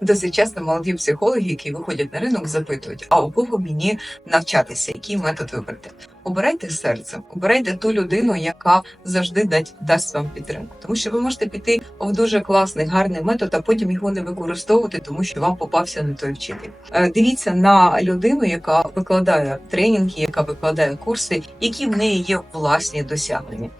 Досить часто молоді психологи, які виходять на ринок, запитують, а у кого мені навчатися, який метод вибрати. Обирайте серцем, обирайте ту людину, яка завжди дасть, дасть вам підтримку. Тому що ви можете піти в дуже класний, гарний метод, а потім його не використовувати, тому що вам попався не той вчитель. Е, Дивіться на людину, яка викладає тренінги, яка викладає курси, які в неї є власні досягнення.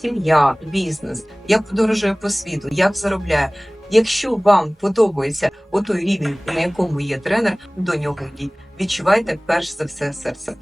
Сім'я, бізнес, як подорожує по світу, як заробляє. Якщо вам подобається отой рівень, на якому є тренер, до нього йдіть. Відчувайте перш за все серце.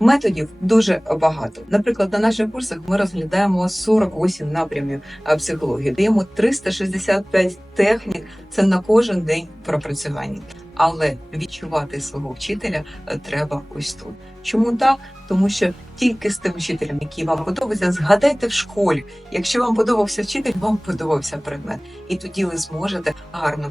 Методів дуже багато. Наприклад, на наших курсах ми розглядаємо 48 напрямів психології, даємо 365 технік. Це на кожен день пропрацювання. Але відчувати свого вчителя е, треба ось тут. Чому так? Тому що тільки з тим вчителем, який вам подобається, згадайте в школі. Якщо вам подобався вчитель, вам подобався предмет, і тоді ви зможете гарно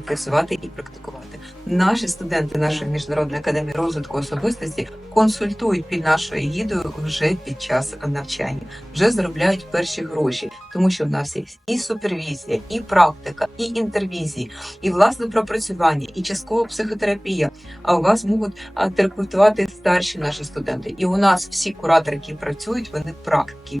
працювати і практикувати. Наші студенти нашої міжнародної академії розвитку особистості консультують під нашою гідою вже під час навчання, вже заробляють перші гроші, тому що в нас є і супервізія, і практика, і інтервізії, і власне пропрацювання, і часткова психотерапія. А у вас можуть терапевтувати старші наші студенти. І у нас всі куратори, які працюють, вони практики.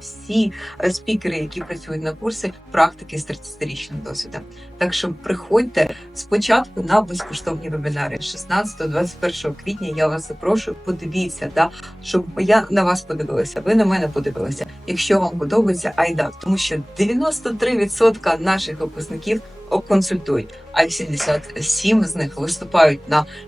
Всі е, спікери, які працюють на курсі, практики з 30-річним досвідом. Так що приходьте спочатку на безкоштовні вебінари 16-21 квітня. Я вас запрошую. Подивіться, да, щоб я на вас подивилася. Ви на мене подивилися. Якщо вам подобається, айда, тому що 93% наших випускників консультують, а 77 з них виступають на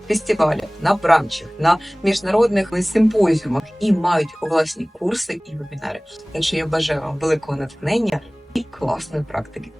фестивалях, на бранчах, на міжнародних симпозіумах і мають власні курси і вебінари. Так що я бажаю вам великого натхнення і класної практики.